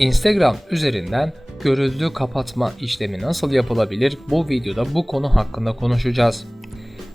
Instagram üzerinden görüldü kapatma işlemi nasıl yapılabilir? Bu videoda bu konu hakkında konuşacağız.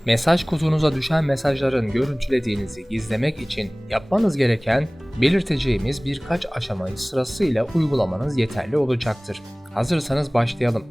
Mesaj kutunuza düşen mesajların görüntülediğinizi gizlemek için yapmanız gereken belirteceğimiz birkaç aşamayı sırasıyla uygulamanız yeterli olacaktır. Hazırsanız başlayalım.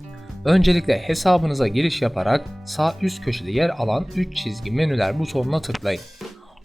Öncelikle hesabınıza giriş yaparak sağ üst köşede yer alan 3 çizgi menüler butonuna tıklayın.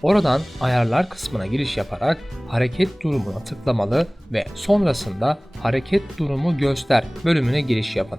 Oradan ayarlar kısmına giriş yaparak hareket durumuna tıklamalı ve sonrasında hareket durumu göster bölümüne giriş yapın.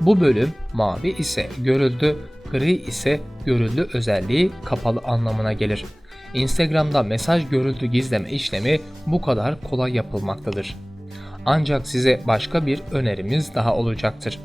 Bu bölüm mavi ise görüldü, gri ise görüldü özelliği kapalı anlamına gelir. Instagram'da mesaj görüldü gizleme işlemi bu kadar kolay yapılmaktadır. Ancak size başka bir önerimiz daha olacaktır.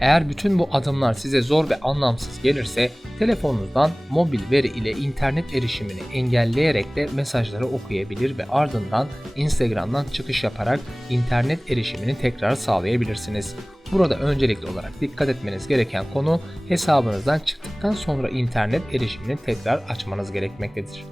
Eğer bütün bu adımlar size zor ve anlamsız gelirse telefonunuzdan mobil veri ile internet erişimini engelleyerek de mesajları okuyabilir ve ardından Instagram'dan çıkış yaparak internet erişimini tekrar sağlayabilirsiniz. Burada öncelikli olarak dikkat etmeniz gereken konu hesabınızdan çıktıktan sonra internet erişimini tekrar açmanız gerekmektedir.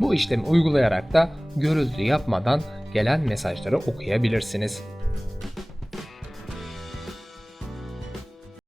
Bu işlemi uygulayarak da görüldü yapmadan gelen mesajları okuyabilirsiniz.